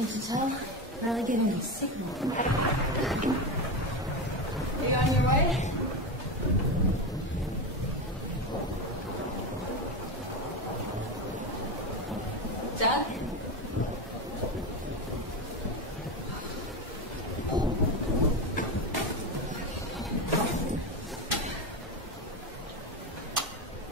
you tell? Really giving me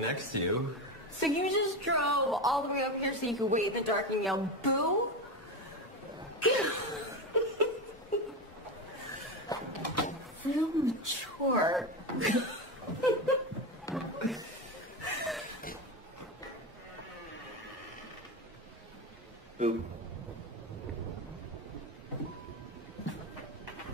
next to you. So you just drove all the way up here so you could wait in the dark and yell boo?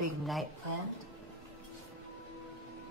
Big night plant?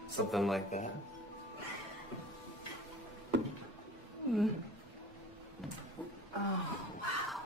Something like that. Mm. Oh, wow.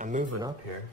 I'm moving up here.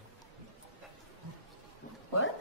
What?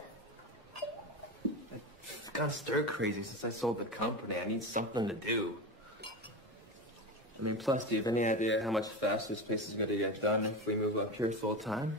I've gone stir crazy since I sold the company. I need something to do. I mean, plus, do you have any idea how much faster this place is going to get done if we move up here full time?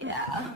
Yeah.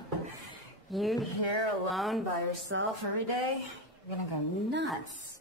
You here alone by yourself every day? You're gonna go nuts.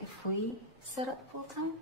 If we set up full time?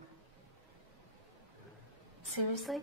Seriously?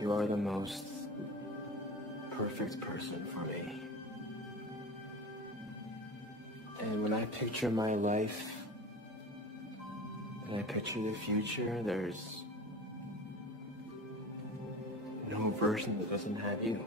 You are the most perfect person for me. And when I picture my life, and I picture the future, there's no version that doesn't have you.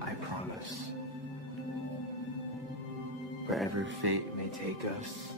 I promise. Wherever fate may take us,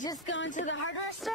You just going to the hardware store?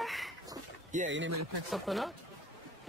Yeah, you need me to pick something up?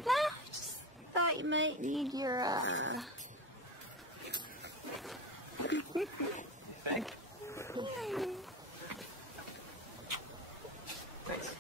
No, I just thought you might need your, uh... Thanks. Thanks.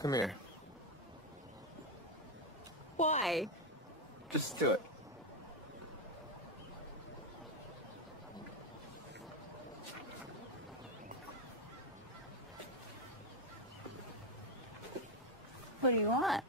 Come here. Why? Just do it. What do you want?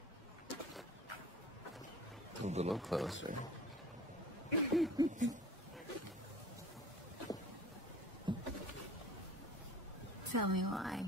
A little closer. Tell me why.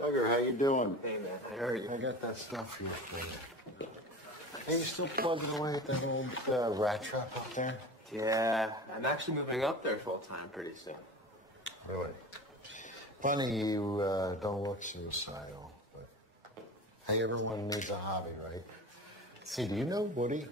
Tugger, how you doing? Hey man, I heard you. I got that stuff for you. For you. Hey, you still plugging away at that old uh, rat trap up there? Yeah, I'm actually moving up there full time pretty soon. Really? Funny you uh, don't look suicidal, but hey, everyone needs a hobby, right? See, do you know Woody?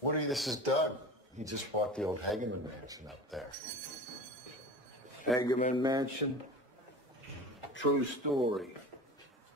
Woody, this is Doug. He just bought the old Hageman mansion up there. Hageman Mansion. True story.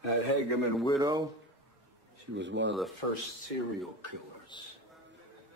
That Hageman widow, she was one of the first serial killers.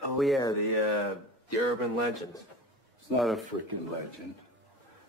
Oh yeah, the uh, the urban legend. It's not a freaking legend.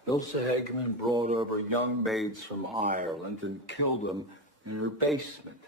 Ilse Hageman brought over young maids from Ireland and killed them in her basement.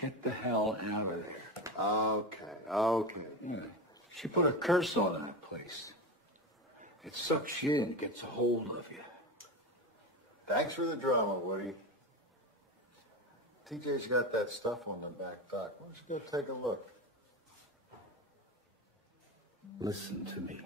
Get the hell out of there. Okay, okay. Yeah. She put a curse on that place. It sucks you in, gets a hold of you. Thanks for the drama, Woody. TJ's got that stuff on the back dock. Why don't you go take a look? Listen to me.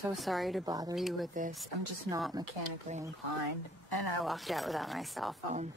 So sorry to bother you with this. I'm just not mechanically inclined. And I walked out without my cell phone.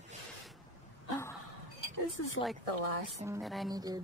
This is like the last thing that I needed.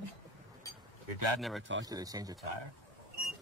Your dad never taught you to change a tire?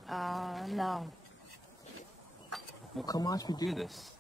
Uh, no. Well, come watch me do this.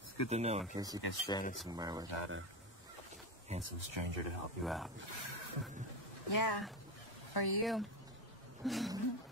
It's good to know in case you get stranded somewhere without a handsome stranger to help you out. Yeah, for you.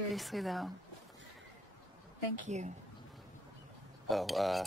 Seriously, though. Thank you. Oh, uh,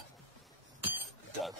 Doug.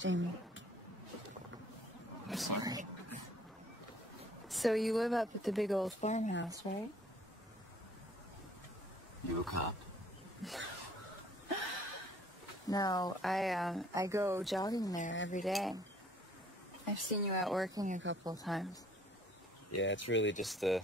Jamie. I'm sorry. So you live up at the big old farmhouse, right? You a cop? No, I um I go jogging there every day. I've seen you out working a couple of times. Yeah, it's really just a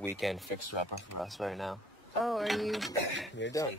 weekend fixer upper for us right now. Oh, are you? You're done.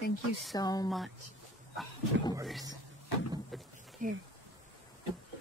Thank you so much. No worries. Here.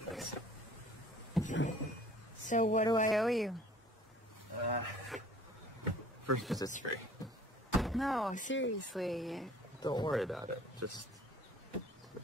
Thanks. So what do I owe you? Uh, first visit's free. No, seriously. Don't worry about it. Just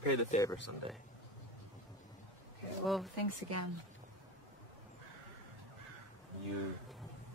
repay the favor someday. Well, thanks again. You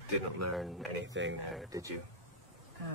didn't learn anything there, did you? Um,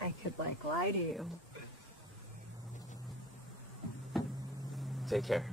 I could like lie to you. Take care.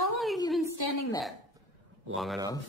How long have you been standing there? Long enough?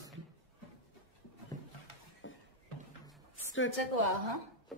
Sure took a while, huh?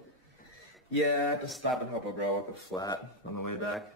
Yeah, I had to stop and help a girl with a flat on the way back.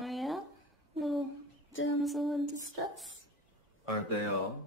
Oh yeah? Little damsel in distress? Aren't they all?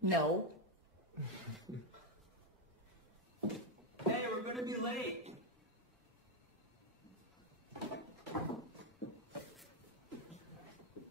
No. Hey, we're gonna be late.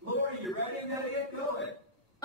Lori, you ready? I gotta get going.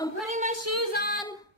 I'm putting my shoes on.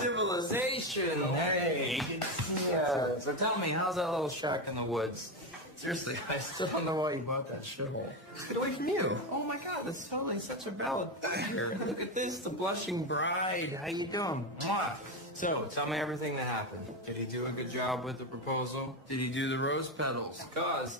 Civilization. Hey, good to see ya. So tell me, how's that little shack in the woods? Seriously, I still don't know why you bought that shithole. Get away from you. Oh my god, that's totally such a valid figure. Look at this, the blushing bride. How you doing? Mwah. So, tell me everything that happened. Did he do a good job with the proposal? Did he do the rose petals? Cause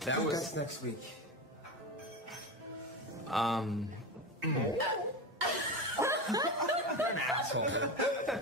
that was That's next week. um. asshole.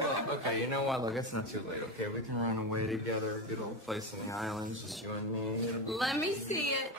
Well, okay, you know what? Look, it's not too late. Okay, we can run away together. Good old place in the islands, just you and me. Let me see it.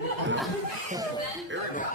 Here we go.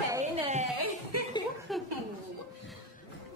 Hey, Nay.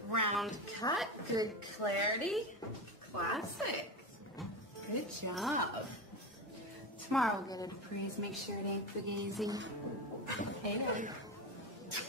Round cut, good clarity, classic. Good job. Tomorrow we'll get a praise. Make sure it ain't fugazi. Hey.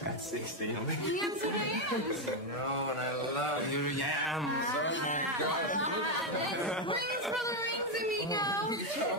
At 16. Yams and yams. No, and I love you, yams. Oh my god. Please for the rings, amigo.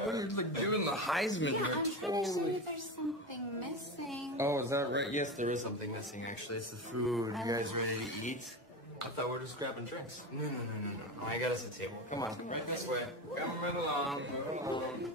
You're like doing the Heisman. Yeah, I'm totally. sure there's something missing. Oh, is that right? Yes, there is something missing actually. It's the food. You guys ready to eat? I thought we were just grabbing drinks. No, no, no, no, no. Oh, I got us a table. Come on, right this way. Come right along. Move along.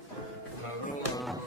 Move along.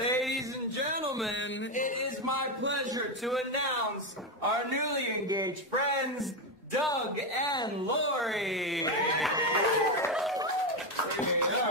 Ladies and gentlemen, it is my pleasure to announce our newly engaged friends, Doug and Lori. all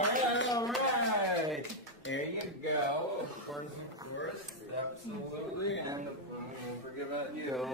right, all right. Here you go. Of course, of course. Absolutely. And don't forget about you.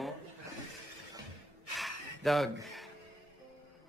Doug.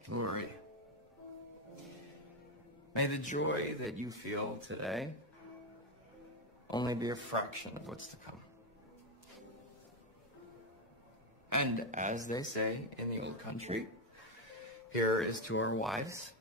Lori. May the joy that you feel today only be a fraction of what's to come. And as they say in the old country, here is to our wives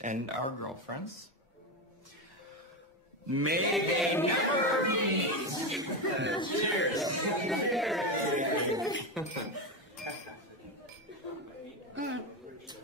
and our girlfriends. May they never meet. Uh, cheers.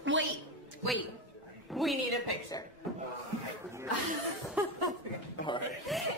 Wait, wait. We need a picture.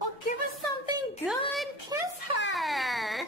well, give us something good. Kiss her.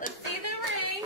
Let's see the ring.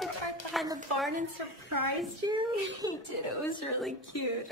He parked behind the barn and surprised you? he did. It was really cute.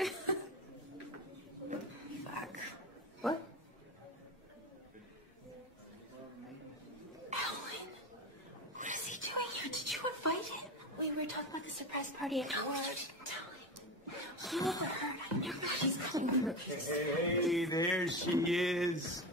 She is.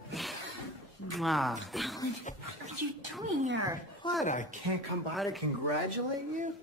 Mwah. Ellen, what are you doing here? What? I can't come by to congratulate you?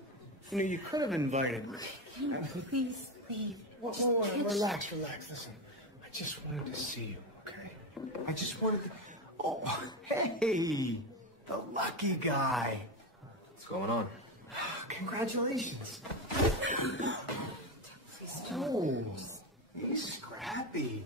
You know, you could have invited me. Can you please leave? Whoa, whoa, whoa, relax, relax. Listen, I just wanted to see you, okay? I just wanted to. Oh, hey, the lucky guy. What's going on? Congratulations. Oh, he's scrappy.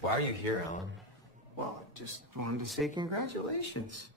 Why are you here, Alan? Well, I just wanted to say congratulations.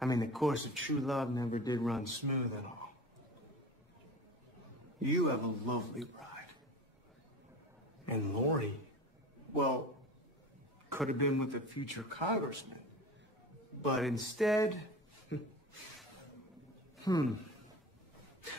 I mean, the course of true love never did run smooth at all. You have a lovely bride. And Lori, well, could have been with a future congressman. But instead, hmm.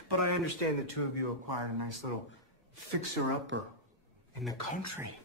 But I understand the two of you acquired a nice little fixer-upper in the country.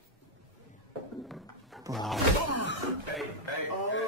Wow. Hey, hey, hey.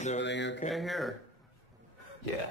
Is everything okay here? Yeah.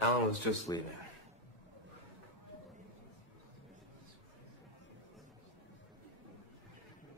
Alan was just leaving.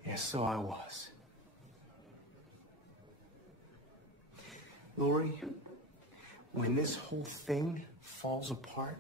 Yes, so I was. Lori, when this whole thing falls apart,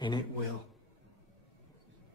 and it will,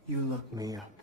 you look me up.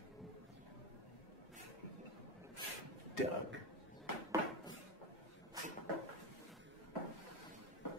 Doug.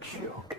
Joke.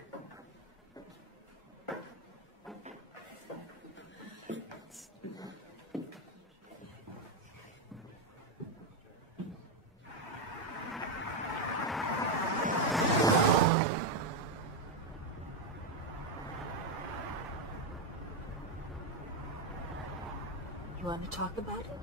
want to talk about it?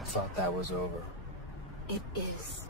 I thought that was over. It is.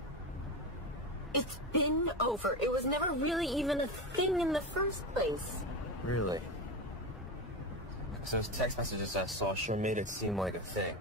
It's been over. It was never really even a thing in the first place. Really? Because those text messages I saw sure made it seem like a thing.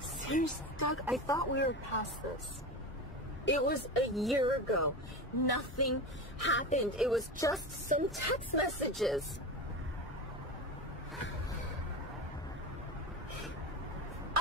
Seriously, Doug, I thought we were past this. It was a year ago. Nothing happened. It was just some text messages.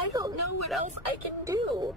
I don't know what else I can do.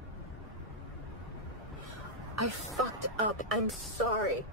I fucked up. I'm sorry.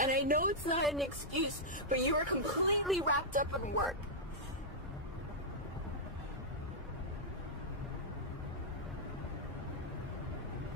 And I know it's not an excuse, but you were completely wrapped up in work.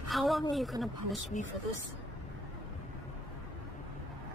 How long are you gonna punish me for this?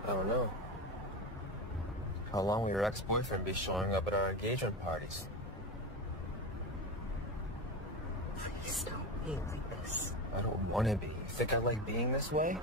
I don't know. How long will your ex-boyfriend be showing up at our engagement parties? Please don't be like this. I don't want to be. You think I like being this way?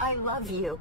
I love you.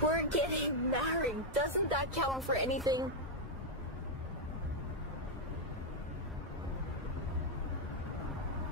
We're getting married. Doesn't that count for anything?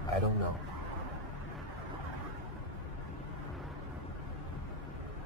I don't know.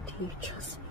Do you trust me?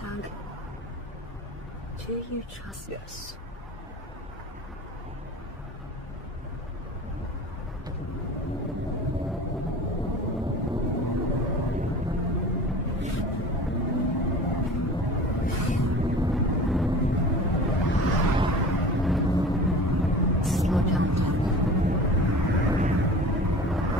Doug, do you trust? Yes.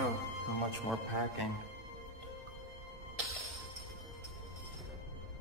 So, how much more packing?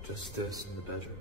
Just this in the bedroom.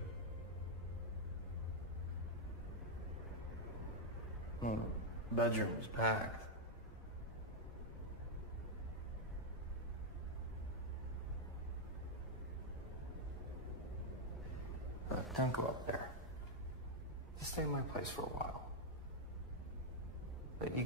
Well, bedroom is packed. Don't go up there. Just stay in my place for a while.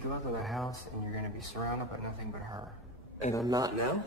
Go out to the house and you're gonna be surrounded by nothing but her. And I'm not now?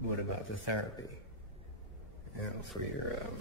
What about the therapy? You know, for your um,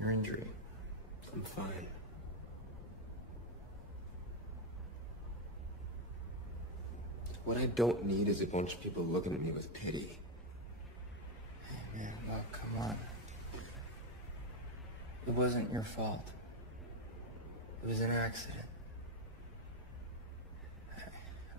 your injury. I'm fine. What I don't need is a bunch of people looking at me with pity. Hey man, look, come on. It wasn't your fault. It was an accident.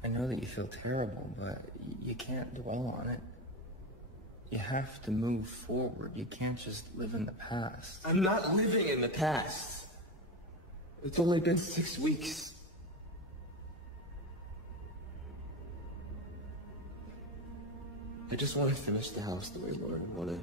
I know that you feel terrible, but you can't dwell on it. You have to move forward. You can't just live in the past. I'm not living in the past. It's only been six weeks. I just want to finish the house the way Lauren wanted.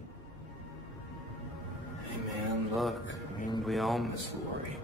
Man, look, I mean, we all miss Lori.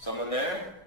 Someone there?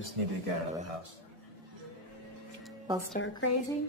Just need to get out of the house. I'll start crazy.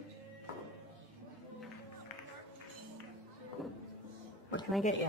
What can I get you?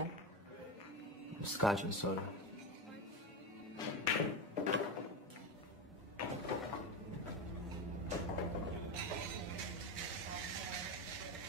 Scotch and soda.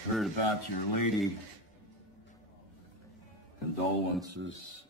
Heard about your lady. Condolences.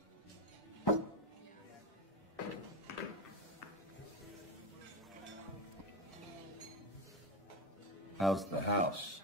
How's the house?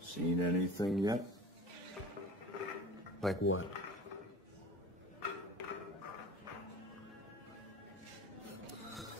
Seen anything yet? Like what?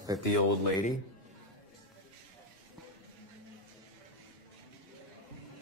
Like the old lady?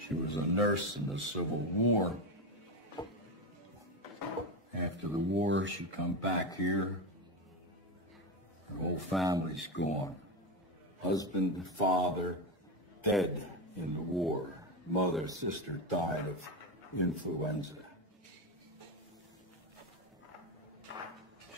She was a nurse in the Civil War. After the war, she come back here. Her whole family's gone. Husband, father, dead in the war. Mother, sister died of influenza.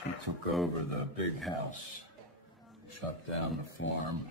She took over the big house, shut down the farm.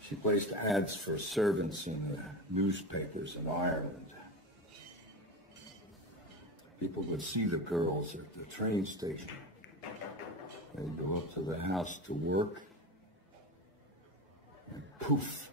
She placed ads for servants in the newspapers in Ireland. People would see the girls at the train station. They'd go up to the house to work, and poof,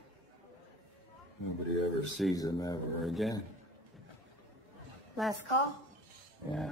nobody ever sees them ever again. Last call? Yeah.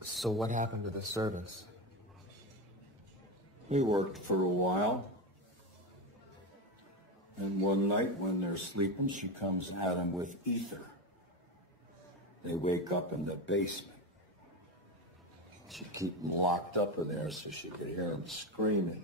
So what happened to the service? He worked for a while. And one night when they're sleeping, she comes at him with ether. They wake up in the basement. She'd keep them locked up in there so she could hear them screaming.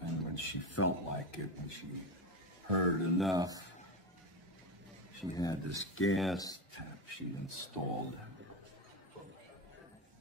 And when she felt like it, when she heard enough, she had this gas tap she installed.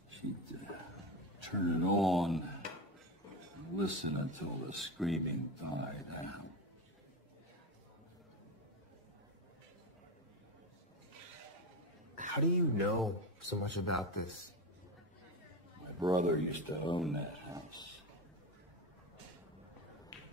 She'd uh, turn it on listen until the screaming died out. How do you know so much about this? My brother used to own that house.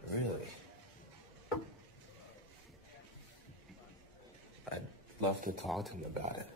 Really? I'd love to talk to him about it.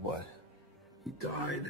What? He died.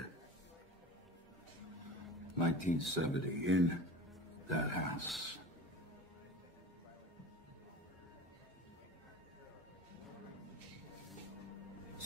1970 in that house.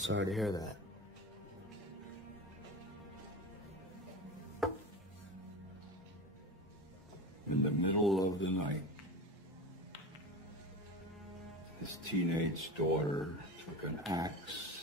Sorry to hear that. In the middle of the night, his teenage daughter took an axe,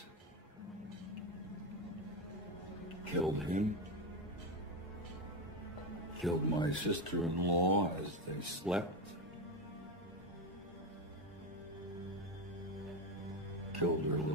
killed him, killed my sister-in-law as they slept,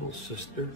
little sister.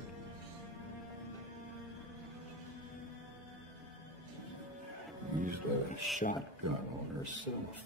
Used a shotgun on herself.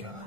God.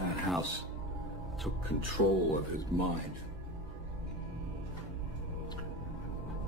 That house took control of his mind.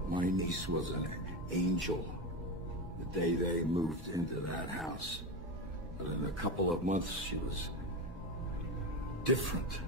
My niece was an angel day they moved into that house. But in a couple of months, she was different.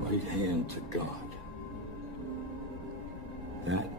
Right hand to God. That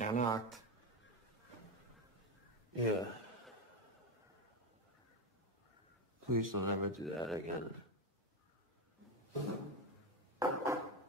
I knocked. Yeah. Please don't ever do that again.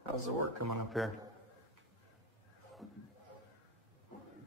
How's the work coming up here?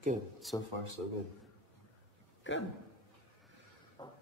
Good. So far, so good. Good.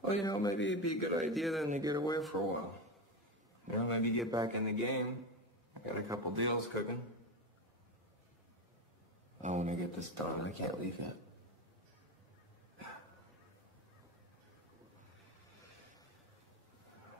Well, you know, maybe it'd be a good idea then to get away for a while. You know, maybe get back in the game. I got a couple deals cooking. I want to get this done. I can't leave it.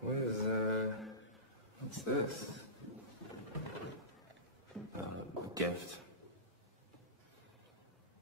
What is, uh, what's this? Uh, a gift.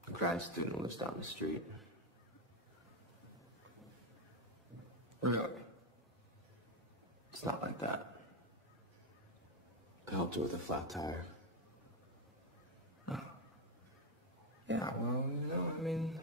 A grad student lives down the street. Really? It's not like that. I helped her with a flat tire. Yeah, well, you know, I mean,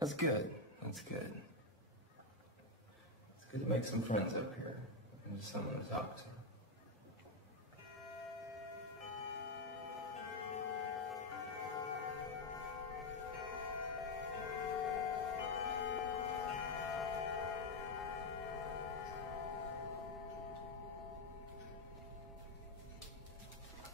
that's good. That's good. It's good to make some friends up here and just someone to talk to.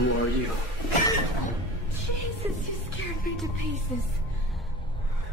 Who are you? Jesus, you scared me to pieces.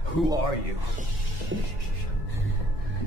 Who are you?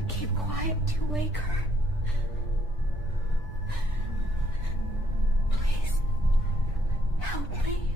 Keep quiet to wake her. Please, help me.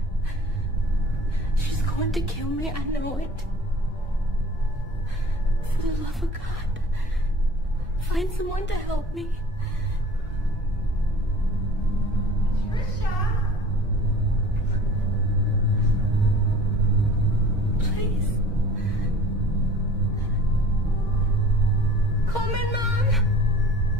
She's going to kill me, I know it. For the love of God, find someone to help me.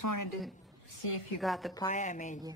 Just wanted to see if you got the pie I made you.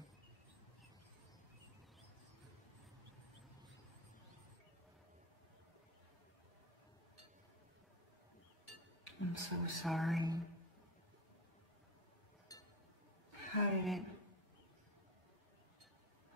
I'm so sorry. How did it?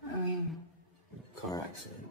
I mean, Car accident.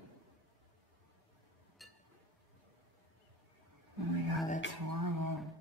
oh my god, that's horrible.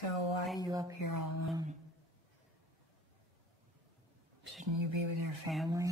So why are you up here all alone? Shouldn't you be with your family?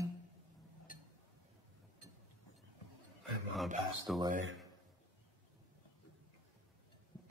My mom passed away.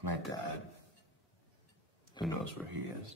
My dad. Who knows where he is?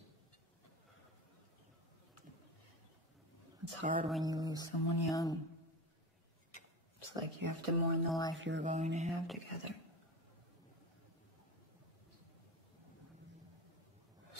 It's hard when you lose someone young. It's like you have to mourn the life you were going to have together.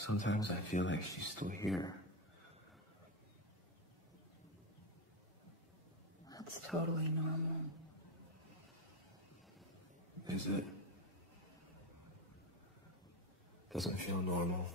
Sometimes I feel like she's still here. That's totally normal. Is it? Doesn't feel normal.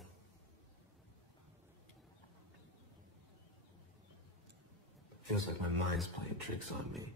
Feels like my mind's playing tricks on me.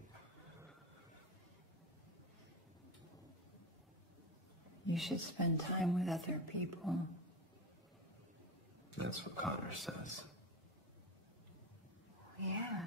You should spend time with other people. That's what Connor says. Yeah.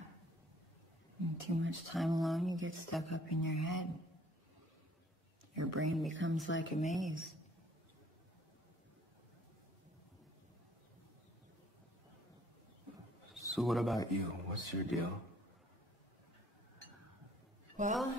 And too much time alone, you get stuck up in your head. Your brain becomes like a maze. So what about you? What's your deal? Well,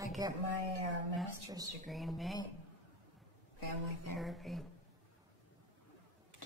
I get my uh, master's degree in May. Family therapy.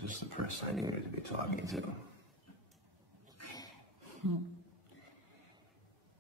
Just the person I needed to be talking to.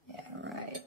Yeah, right.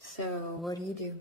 So, what do you do?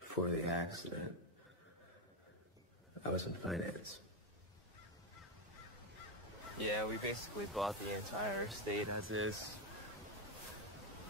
Before the accident, I was in finance. Yeah, we basically bought the entire estate as is.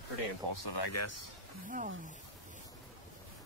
Pretty impulsive, I guess. Oh.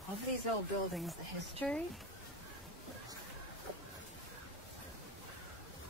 All these old buildings, the history.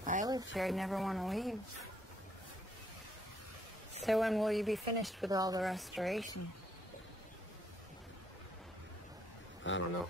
I live here, I'd never want to leave. So when will you be finished with all the restoration? I don't know.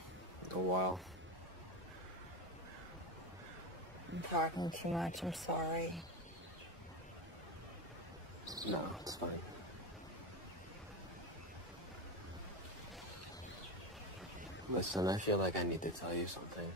A while. I'm talking too much, I'm sorry. No, it's fine. Listen, I feel like I need to tell you something.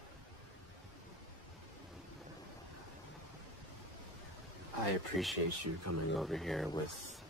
I appreciate you coming over here with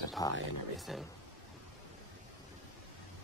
the pie and everything.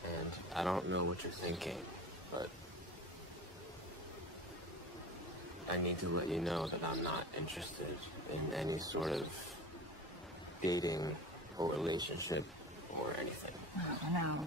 And I don't know what you're thinking, but I need to let you know that I'm not interested in any sort of dating or relationship or anything. No, no.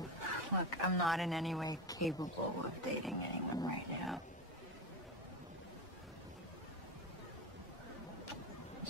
Look, I'm not in any way capable of dating anyone right now.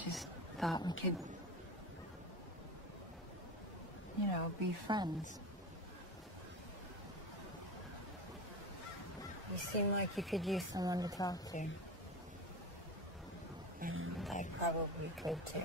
Just thought we could, you know, be friends. You seem like you could use someone to talk to. And I probably could too.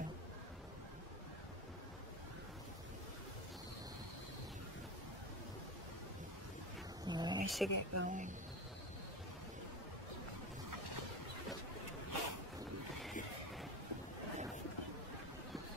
I should get going.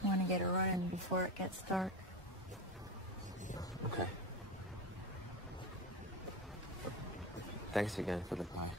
Want to get a run before it gets dark? Okay. Thanks again for the pie.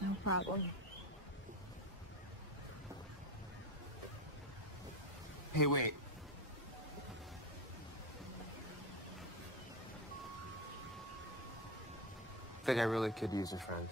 No problem. Hey, wait. Think I really could use a friend.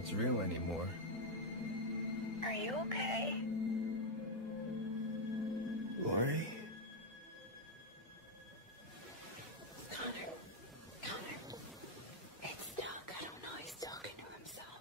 What's real anymore. Are you okay? Lori? Connor. Connor. It's Doug. I don't know. He's talking to himself.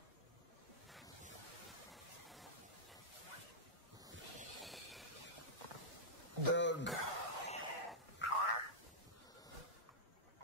Doug.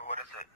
What is it?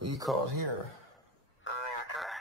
Well, you called here. Everything okay?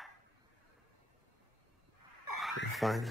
You're fine.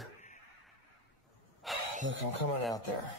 Look, I'm coming out there.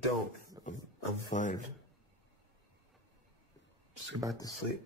Don't. I'm, I'm fine. Just go back to sleep.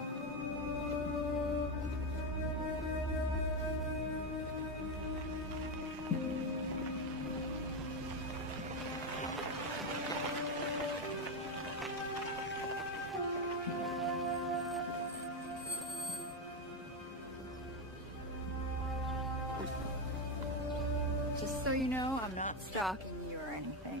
Just so you know, I'm not stalking you or anything.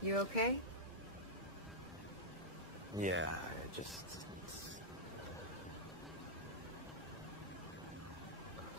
You okay? Yeah, I just.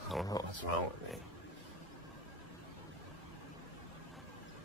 I don't know what's wrong with me.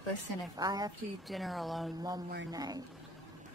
Listen, if I have to eat dinner alone one more night,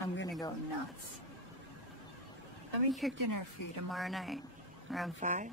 I'm gonna go nuts. Let me cook dinner for you tomorrow night, around five.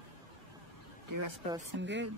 Do us both some good.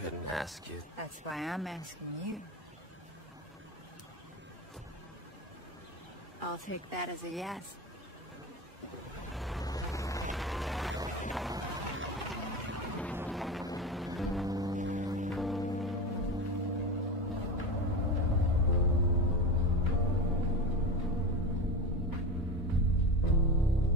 Couldn't ask you. That's why I'm asking you. I'll take that as a yes.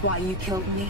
Why you killed me?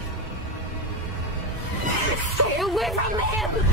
Stay away from him!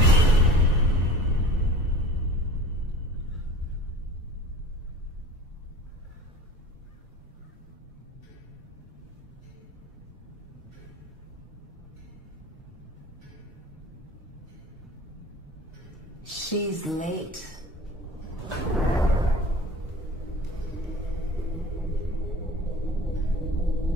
She's late.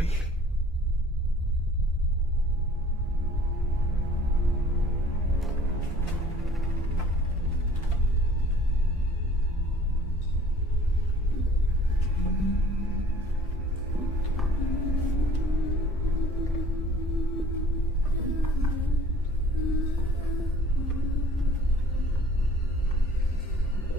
Missouri.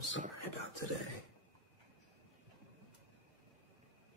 I'm sorry about today.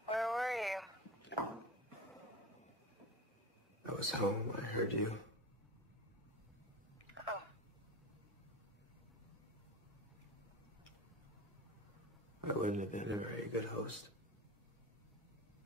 Where were you? I was home. I heard you. Oh. I wouldn't have been a very good host.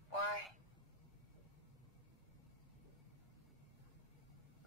Why?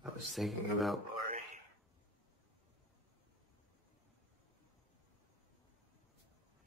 I was thinking about Lori.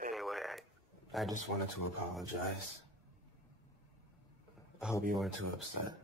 Anyway, I, I just wanted to apologize. I hope you weren't too upset.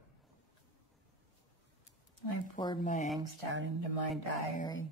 I poured my angst out into my diary.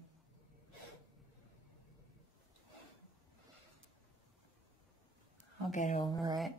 I'll get over it.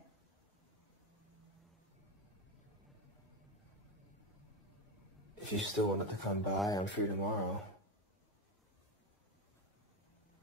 If you still wanted to come by, I'm free tomorrow.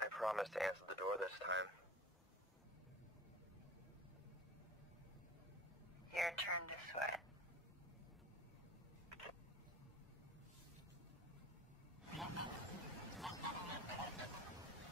I promise to answer the door this time. Your turn to sweat.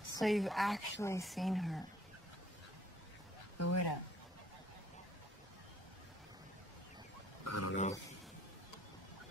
So you've actually seen her? The widow? I don't know.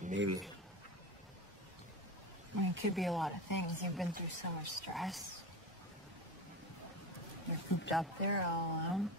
Maybe. I mean, it could be a lot of things. You've been through so much stress. You're cooped up there all alone.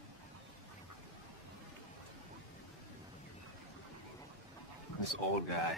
This old guy,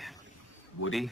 Woody,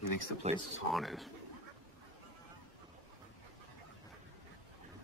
he thinks the place is haunted.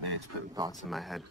And it's putting thoughts in my head.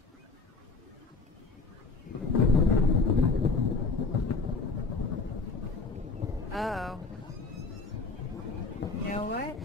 Oh. You know what?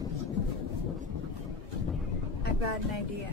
I've got an idea.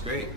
Smells great.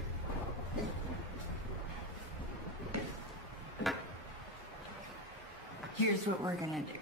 Here's what we're gonna do.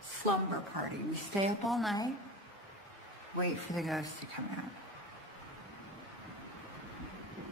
Slumber party. We stay up all night, wait for the ghost to come out.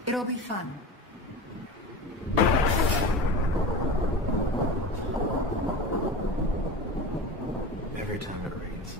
It'll be fun. Every time it rains.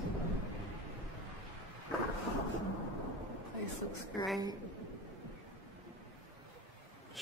Place looks great.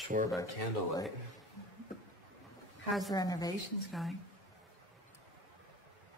Sure by candlelight. How's the renovations going?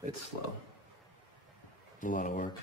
It's slow. A lot of work.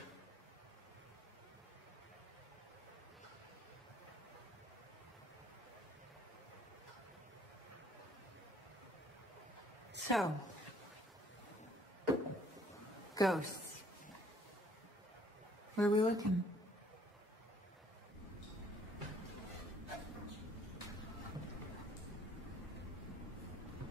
So, ghosts. Where are we looking?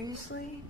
Seriously?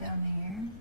Down here?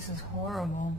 Place is horrible.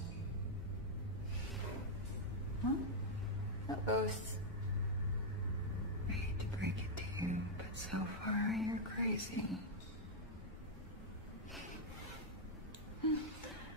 Huh? I hate to break it to you, but so far you're crazy.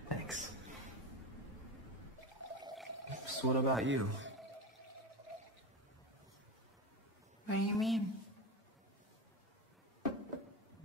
Thanks. So what about you? What do you mean?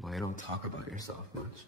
Well, you don't talk about yourself much.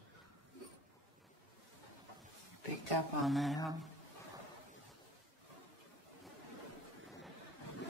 Picked up on that, huh?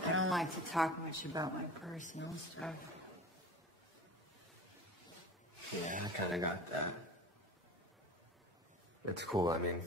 I don't like to talk much about my personal stuff. Yeah, I kind of got that. It's cool, I mean.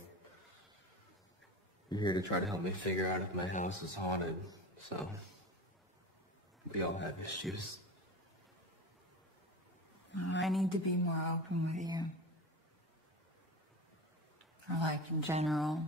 You're here to try to help me figure out if my house is haunted, so. We all have issues. I need to be more open with you. Or like in general.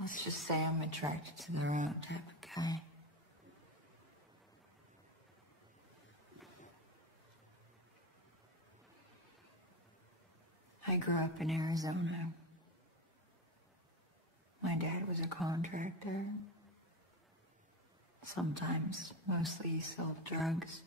Let's just say I'm attracted to the wrong type of guy. I grew up in Arizona. My dad was a contractor. Sometimes, mostly he sold drugs.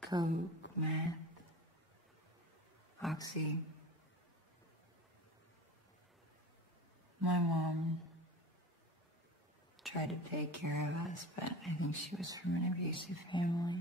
Coke, meth, oxy. My mom tried to take care of us, but I think she was from an abusive family.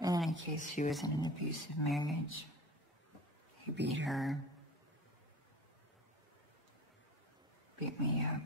In any case, she was in an abusive marriage. He beat her, beat me up,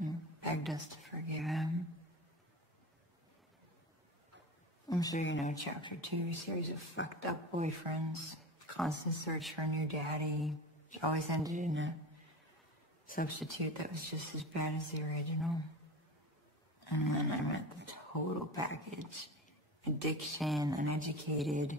and begged us to forgive him. I'm sure you know chapter two, series of fucked up boyfriends, constant search for a new daddy, which always ended in a substitute that was just as bad as the original. And then I met the total package. Addiction, uneducated,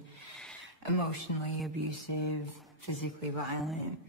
emotionally abusive, physically violent.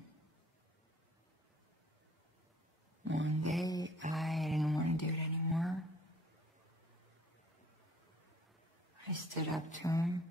One day, I didn't want to do it anymore. I stood up to him.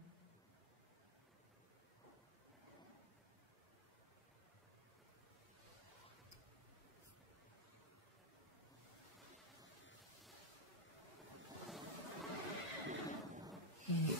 He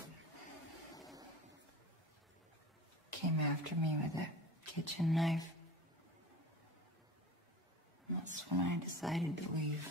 came after me with a kitchen knife. That's when I decided to leave.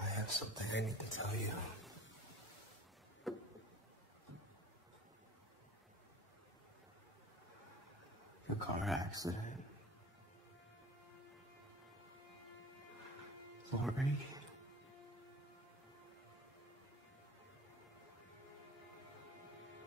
I have something I need to tell you. The car accident. Lori.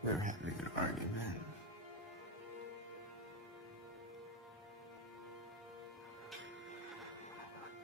They were having an argument.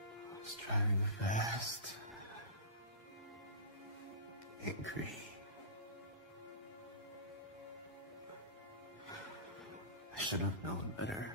I was driving fast angry. I should have known better.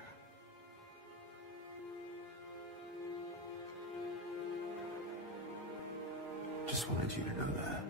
Just wanted you to know that.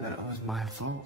That it was my fault.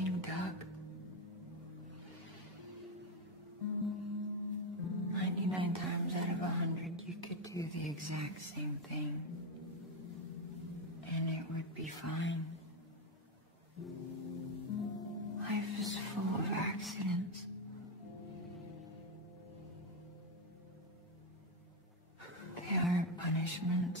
Aren't.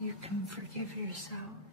You can forgive yourself.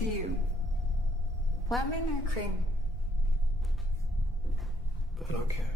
To you. Lemon or cream? I don't care.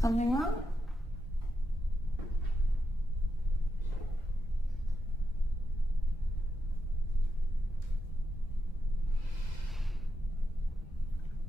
Something wrong?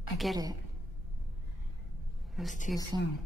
I get it. It was too soon.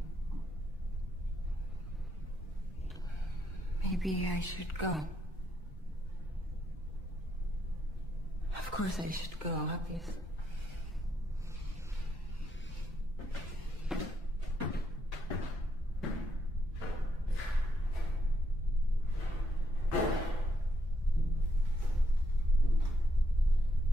Maybe I should go. Of course I should go, obviously.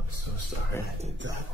I'm so sorry I did that.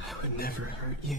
I would never hurt you.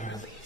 And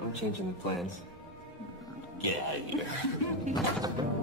I'm changing the plans. Get out of here.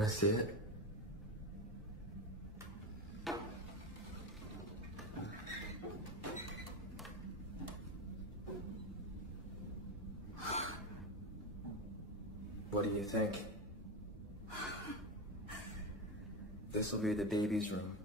You wanna see it? What do you think? This will be the baby's room.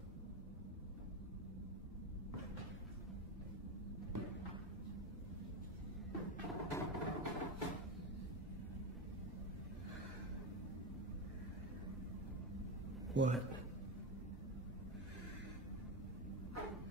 What?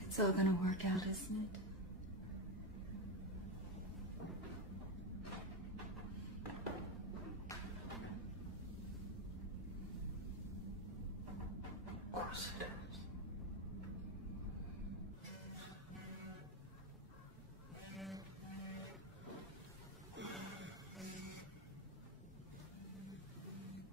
It's all gonna work out, isn't it?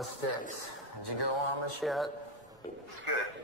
Life out in the sticks? Did you go Amish yet? It's good.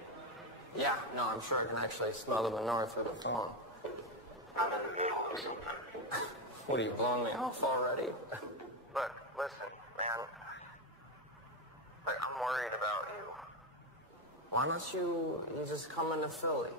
Yeah, no, I'm sure I can actually smell the manure through the phone. I'm in the middle of something. What are you blowing me off already? Look, listen, man. Like, I'm worried about you. Why don't you, you just come into Philly?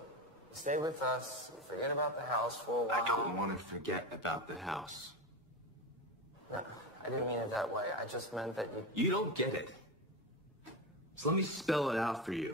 Stay with us, forget about the house for a while. I don't want to forget about the house. No, I didn't mean it that way. I just meant that you. You don't get it. So let me spell it out for you.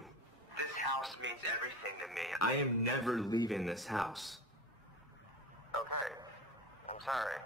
This house means everything to me. I am never leaving this house. Okay. I'm sorry.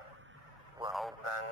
Well, then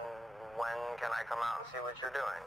when can I come out and see what you're doing?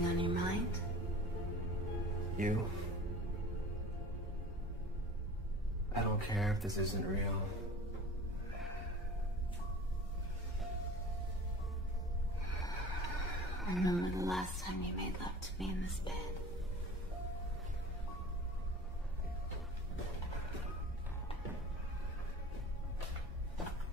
something on your mind? You? I don't care if this isn't real.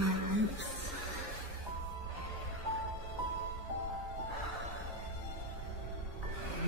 My lips.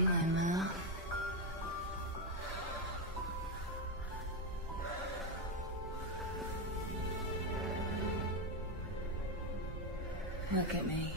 Layla. Look at me.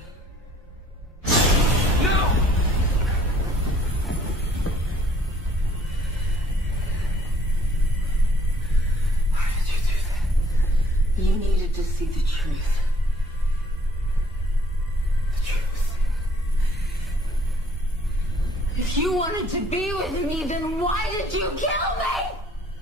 Wanted to be with me, then why did you kill me?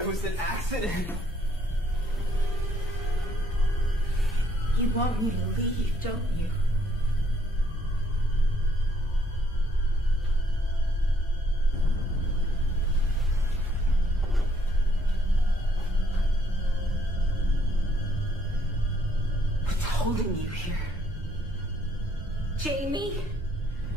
It was an accident. You want me to leave, don't you?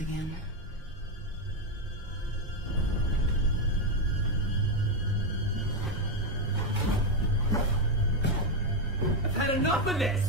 Again. I've had enough of this!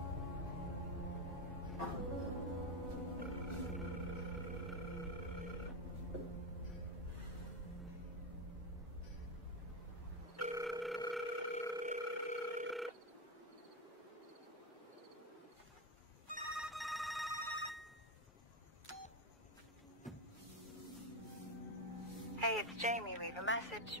Hey, it's Jamie. Leave a message.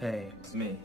Hey, it's me.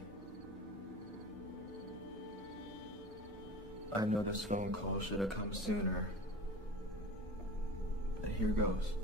I know this phone call should have come sooner. But here goes.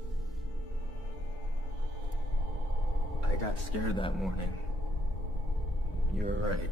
I got scared that morning. You were right.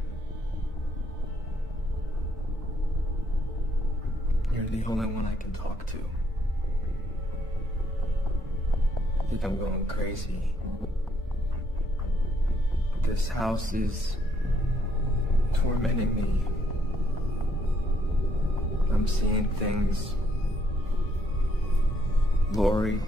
You're the only one I can talk to. I'm going crazy. This house is tormenting me. I'm seeing things. Lori.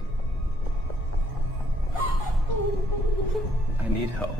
I need help.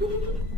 Oh, my God.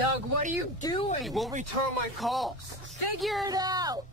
Doug, what are you doing? You won't return my calls. Figure it out.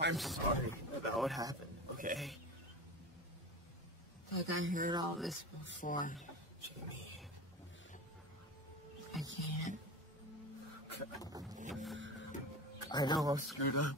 I'm sorry about what happened, okay? Doug, I heard all this before. Jamie. I can't. I know I'm screwed up.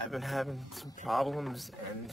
I've been having some problems and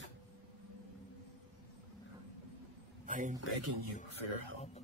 I am begging you for your help.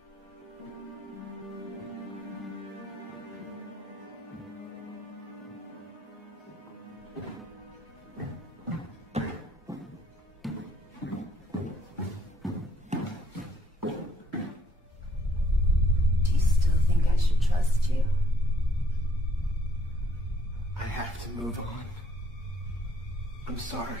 I'm sorry.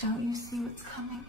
Don't you see what's coming?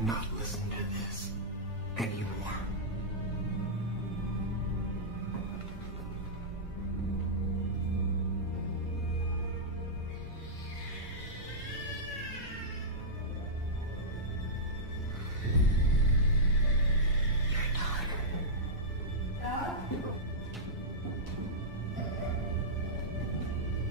Have had. I'm not listening to this anymore.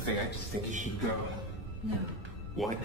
Nothing, I just think you should go. No. What?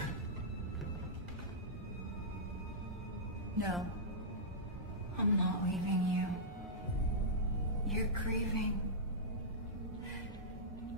No. I'm not leaving you. You're grieving.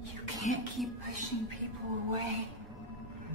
You can't keep pushing people away.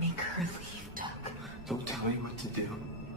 Make her leave, Doug. Don't tell me what to do.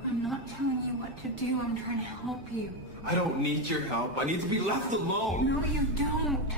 I'm not telling you what to do. I'm trying to help you. I don't need your help. I need to be left alone. No, you don't.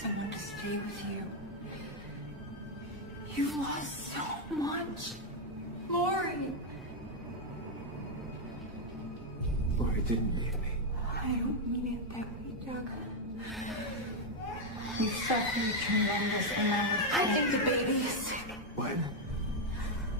Someone to stay with you. You've lost so much. Lori. Lori didn't leave me. I don't mean it that way, Doug. You suffered tremendous amount of I think the baby is sick. What?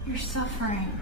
You're suffering.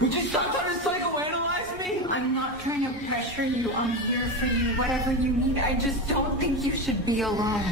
Would you stop trying to psychoanalyze me? I'm not trying to pressure you. I'm here for you. Whatever you need. I just don't think you should be alone.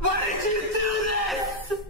Why did you do this?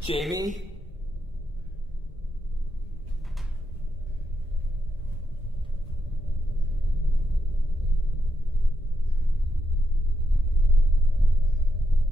Jamie?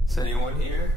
Is anyone here?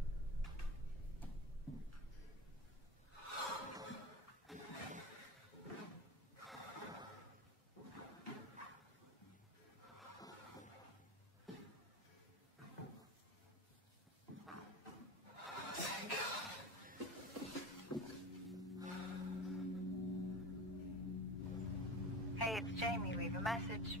It's Jamie. Leave a message.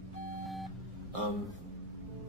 Um,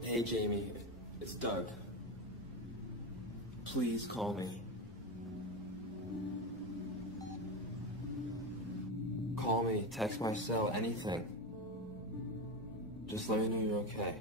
hey Jamie, it's Doug. Please call me. Call me, text my cell, anything. Just let me know you're okay.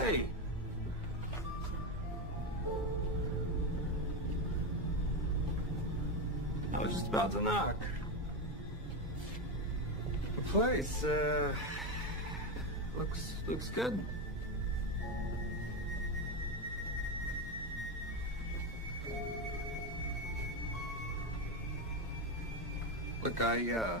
I, uh,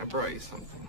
I brought you something.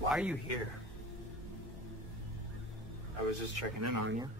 Why are you here? I was just checking in on you.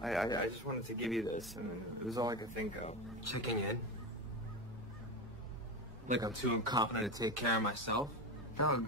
I, I, I just wanted to give you this, and it was all I could think of. Checking in? Like I'm too incompetent to take care of myself? Doug,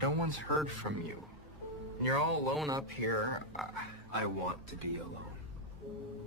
no one's heard from you. And you're all alone up here. I, I want to be alone.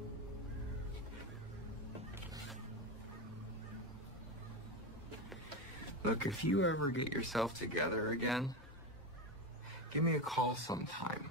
Look, if you ever get yourself together again, give me a call sometime.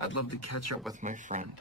I'd love to catch up with my friend.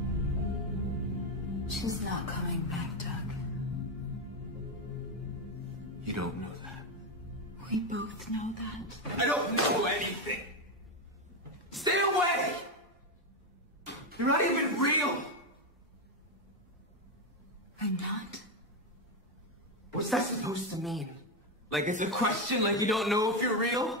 Like it's a question, like you don't know if you're real?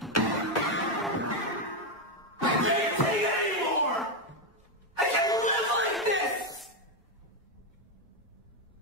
I can't take it anymore! I can't live like this!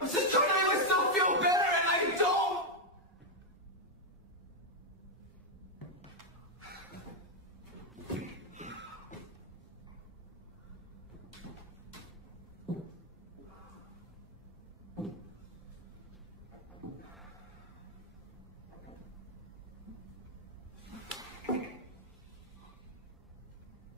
I'm just trying to make myself feel better and I don't!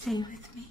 Stay with me.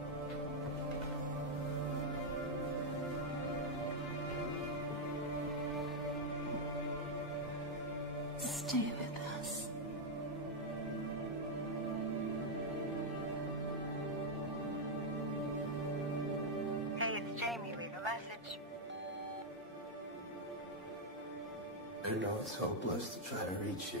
I know it's hopeless to try to reach you.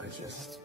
I just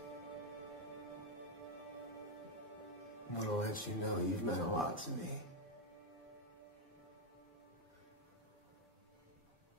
want to let you know you've meant a lot to me.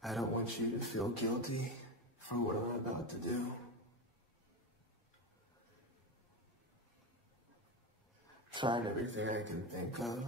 I don't want you to feel guilty for what I'm about to do. Tried everything I can think of.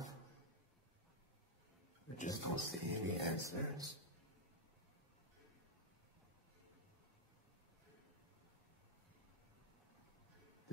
I just don't see any answers.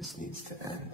This needs to end.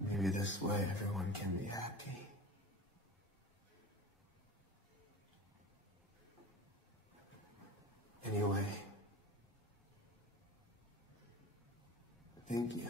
Maybe this way everyone can be happy. Anyway, thank you.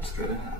What's gonna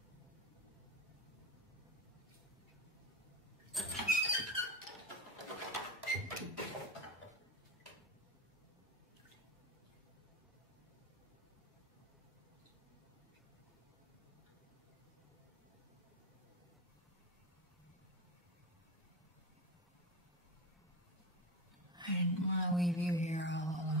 want leave you here all alone.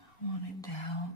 I wanted to help.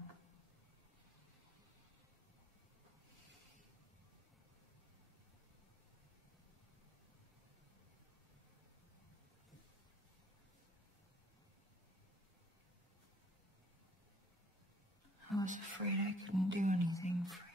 I was afraid I couldn't do anything for you.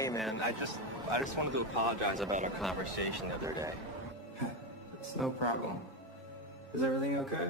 Hey man, I just I just wanted to apologize about our conversation the other day. It's no problem. Is everything okay?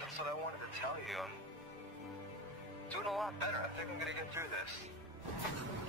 That's what I wanted to tell you. I'm doing a lot better. I think I'm gonna get through this.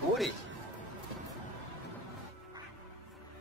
Woody!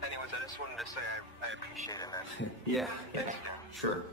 Anyways, I just wanted to say I, I appreciate it, man. Yeah, yeah, sure.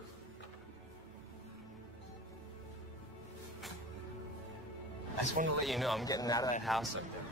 I just wanted to let you know I'm getting out of that house up there.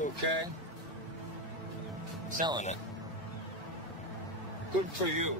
Okay? Selling it. Good for you.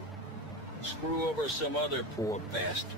Screw over some other poor bastard.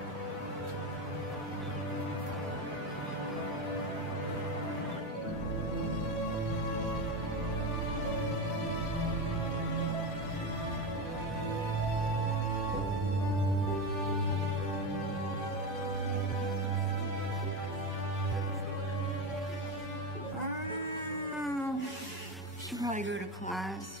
Class.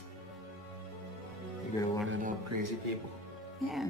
You're gonna learn to love crazy people. Yeah.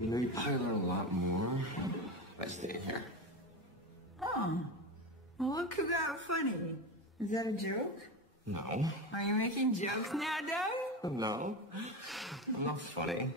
You know, you probably learn a lot more by staying here. Oh. Well, look who got funny. Is that a joke? No. Are you making jokes now, Doug? No. I'm not funny.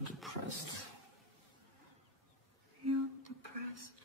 I'm depressed. You're depressed.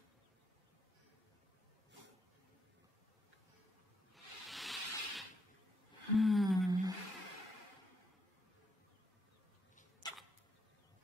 Hmm.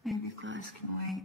Maybe class can wait.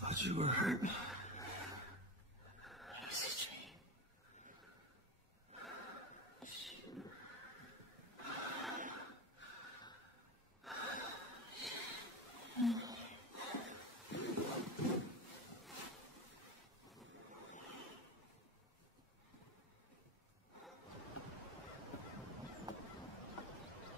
Thought you were hurt. It's a dream.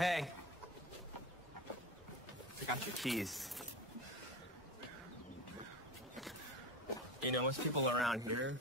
Hey. I got your keys. You know, most people around here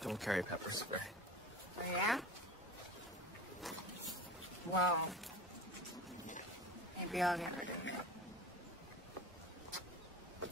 don't carry pepper spray. Oh, yeah? Well, maybe I'll get rid of it.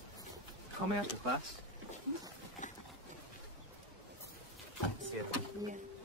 Call me after class. See you. Yeah.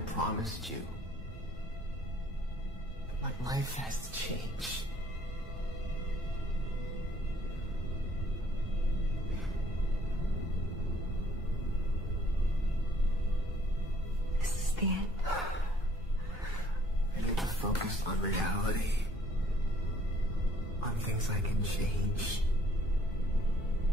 Promised you. But my life has changed.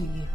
Do you?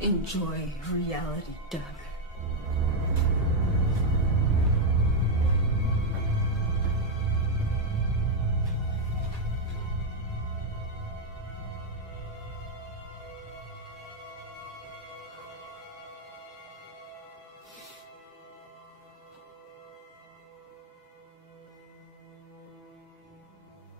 Enjoy reality, Doug.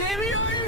Jamie, are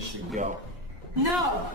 you should go. No!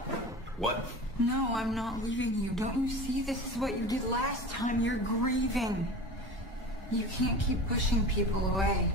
What? No, I'm not leaving you. Don't you see? This is what you did last time. You're grieving. You can't keep pushing people away.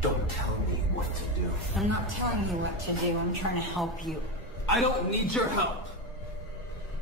Don't tell me what to do. I'm not telling you what to do. I'm trying to help you. I don't need your help.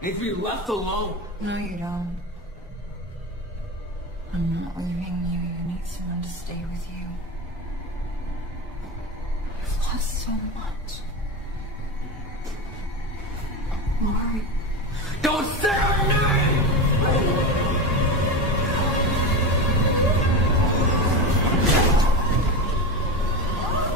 I need to be left alone. No, you don't. I'm not leaving you. You need someone to stay with you. You've lost so much. Don't say her name!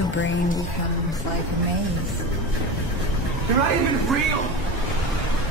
Your brain becomes like a maze. You're not even real.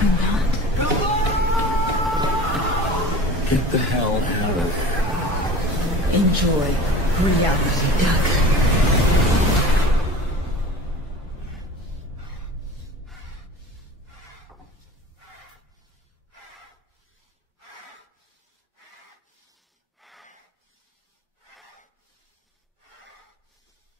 I'm not. Get the hell out of here. Enjoy reality,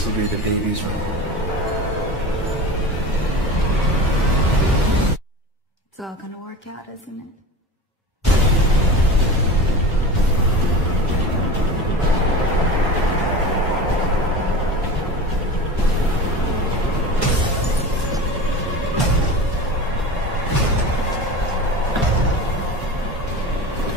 This will be the baby's room. It's all gonna work out, isn't it?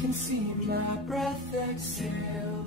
Can see my breath exhale.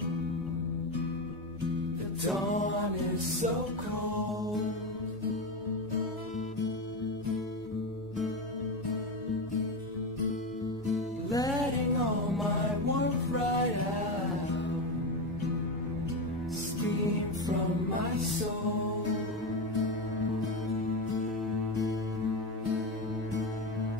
The dawn is so cold.